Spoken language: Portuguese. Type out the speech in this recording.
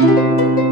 Música